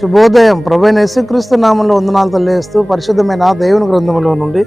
శుభోదయం. ప్రభు యేసుక్రీస్తు నామంలో వందనాలు తెలియజేస్తూ పరిశుద్ధమైన దేవుని గ్రంథములో నుండి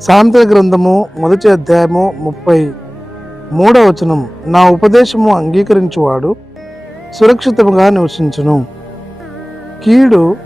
శాంతి గ్రంథము మొదటి అధ్యాయము ముప్పై మూడవ వచనం. నా ఉపదేశము అంగీకరించువాడు సురక్షితముగా నివసించును. కీడు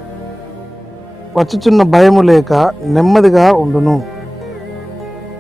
వచ్చుచున్న భయము లేక నెమ్మదిగా ఉండును.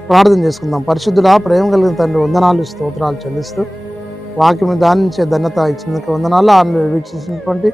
ప్రార్థన చేసుకుందాం. పరిశుద్ధుల ప్రేమ కలిగిన తండ్రి వందనాలు స్తోత్రాలు చెల్లిస్తూ వాక్యం దానించే ధన్యత ఇచ్చినందుకు వందనాలు. ఆమె వీక్షించినటువంటి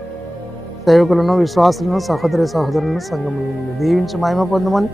సేవకులను విశ్వాసులను సహోదరి సహోదరులను సంగములను దీవించి మహిమ పొందమని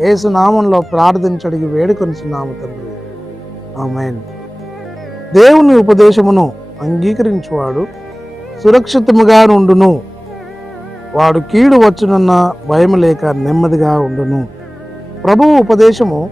యేసు నామంలో ప్రార్థించడికి వేడుకొనిచున్నాము తండ్రి. ఆమెన్. దేవుని ఉపదేశమును అంగీకరించువాడు సురక్షితముగా ఉండును వాడు కీడు వచ్చునన్న భయం లేక నెమ్మదిగా ఉండును. ప్రభువు ఉపదేశము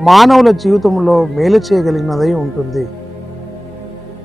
మానవుల జీవితంలో మేలు చేయగలిగినదై ఉంటుంది.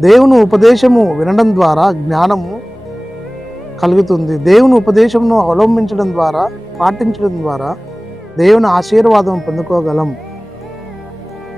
దేవుని ఉపదేశము వినడం ద్వారా జ్ఞానము కలుగుతుంది. దేవుని ఉపదేశంను అవలంబించడం ద్వారా పాటించడం ద్వారా దేవుని ఆశీర్వాదం పొందుకోగలం.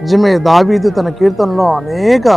నిజమే దావీదు తన కీర్తనలో అనేక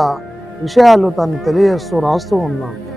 విషయాలు తను తెలియజేస్తూ రాస్తూ ఉన్నాడు.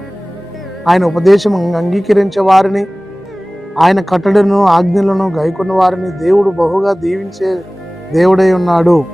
ఆయన ఉపదేశం అంగీకరించే వారిని ఆయన కట్టడను ఆజ్ఞలను గైకున్న వారిని దేవుడు బహుగా దీవించే దేవుడై ఉన్నాడు.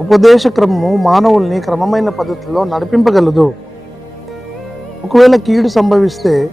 ఉపదేశ క్రమము మానవుల్ని క్రమమైన పద్ధతిలో నడిపింపగలదు. ఒకవేళ కీడు సంభవిస్తే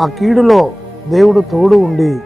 ఆ కీడులో దేవుడు తోడు ఉండి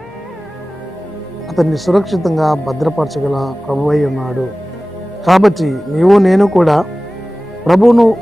అతన్ని సురక్షితంగా భద్రపరచగల ప్రభువై ఉన్నాడు. కాబట్టి నీవు నేను కూడా ప్రభువును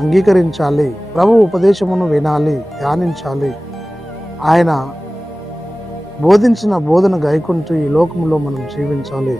అంగీకరించాలి ప్రభు ఉపదేశమును వినాలి ధ్యానించాలి. ఆయన బోధించిన బోధన గాయకుంటూ ఈ లోకంలో మనం జీవించాలి.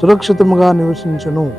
సురక్షితముగా నివసించును.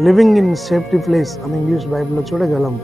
లివింగ్ ఇన్ సేఫ్టీ ప్లేస్ అని ఇంగ్లీష్ బైబిల్లో చూడగలం.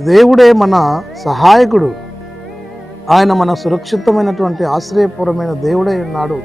దేవుడే మన సహాయకుడు. ఆయన మన సురక్షితమైనటువంటి ఆశ్రయపూర్వమైన దేవుడై ఉన్నాడు.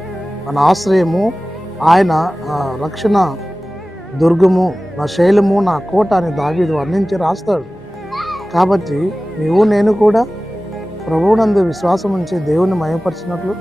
మన ఆశ్రయము ఆయన ఆ, రక్షణ దుర్గము నా శైలము నా కోట అని దావీదు వర్ణించి రాస్తాడు. కాబట్టి నీవు నేను కూడా ప్రభువునందు విశ్వాసం ఉంచి దేవుని మయపరిచినట్లు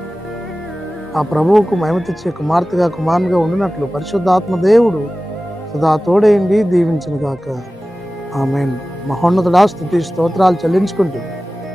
ఆ ప్రభువుకు మహిమ తెచ్చే కుమార్తెగా కుమారునిగా ఉండినట్లు పరిశుద్ధాత్మ దేవుడు సదా తోడేయండి దీవించిన గాక ఆమెన్. మహోన్నతుడా స్థుతి స్తోత్రాలు చెల్లించుకుంటూ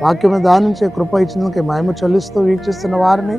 వాక్యమే దానించే కృప ఇచ్చినందుకు మహిమ చెల్లిస్తూ వీక్షిస్తున్న వారిని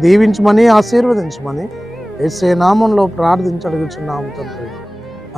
దీవించమని ఆశీర్వదించమని ఎస్ఏ నామంలో ప్రార్థించడుగుచున్నాము తండ్రి.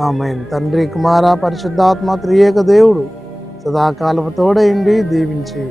ఆమెన్. తండ్రి కుమార పరిశుద్ధాత్మ త్రియేక దేవుడు సదాకాలపు తోడైండి దీవించి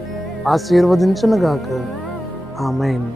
ఆశీర్వదించునుగాక. ఆమెన్.